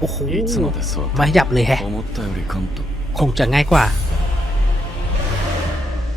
โอ้โหม่หยับเลยแฮะ คงจะง่ายกว่า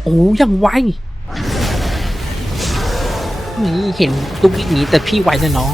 โอ้ยังไวนี่เห็นตุกอีกนี้แต่พี่ไวนะน้อง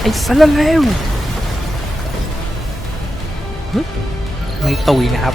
ไอ้สารเลวไม่ตุยนะครับ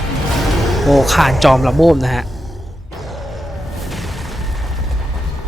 โอ้ขานจอมระโบมนะฮะ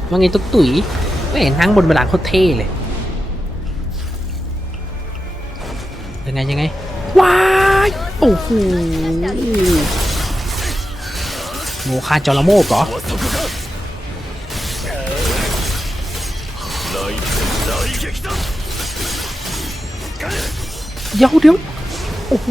ว่าไงตุ๊กตุ๋ยไม่เห็นนั่งบนบันลังโคตรเท่เลย ยังไงยังไงว้ายโอ้โหโมคาจอร์โมกเหรอเดี๋วเดี๋ยวโอ้โห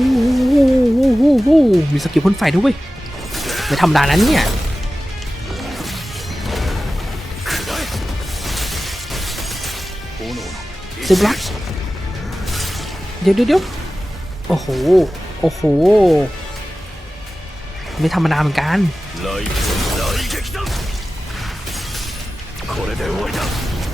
มีสกิลพ่นไฟด้วยไม่ธรรมดานั้นเนี่ยซึบลัก เดี๋ยวเดี๋ยวโอ้โห โอ้โห ไม่ธรรมดาเหมือนกัน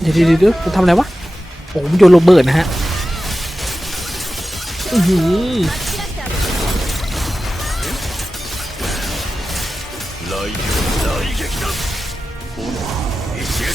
เดี๋ยวเดี๋ยวเดี๋ยวมัทำอะไรวะ โอ้มัโยนโรเบิร์ตนะฮะ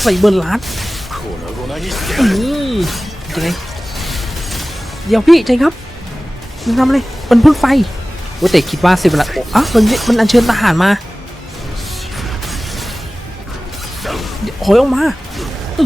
ใส่เบิร์ลัดอือยังไง เดี๋ยวพี่ใจครับมันทำอะไรมันพ่นไฟโอ้แต่คิดว่าสิบละอะมันมันอัญเชิญทหารมาโหยออกมาอื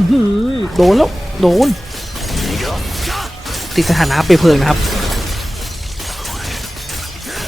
อโดนแล้วโดน ติดสถานะไปเพลิงนะครับ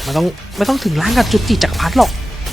มันต้องไม่ต้องถึงล้างกับจุดจีจักรพัดหรอก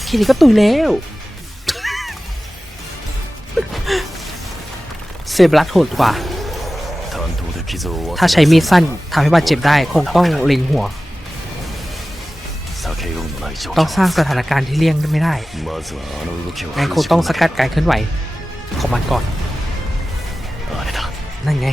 ทีนี้ก็ตุยแล้วเซบลัสโหดกว่า ถ้าใช้มีดสั้นทำให้บาดเจ็บได้คงต้องเล็งหัว ต้องสร้างสถานการณ์ที่เลี่ยงไม่ได้งั้คงต้องสกัดการเคลื่อนไหวของมันก่อน นั่นไง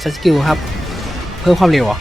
ใช้สกิลครับ เพิ่มความเร็วอะ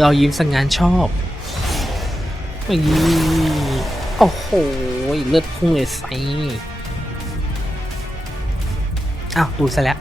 เรายิ้มสังงานชอบไม่ยีโอ้โห เลือดพุ่งเลยไซอ้าว ดูซะแล้ว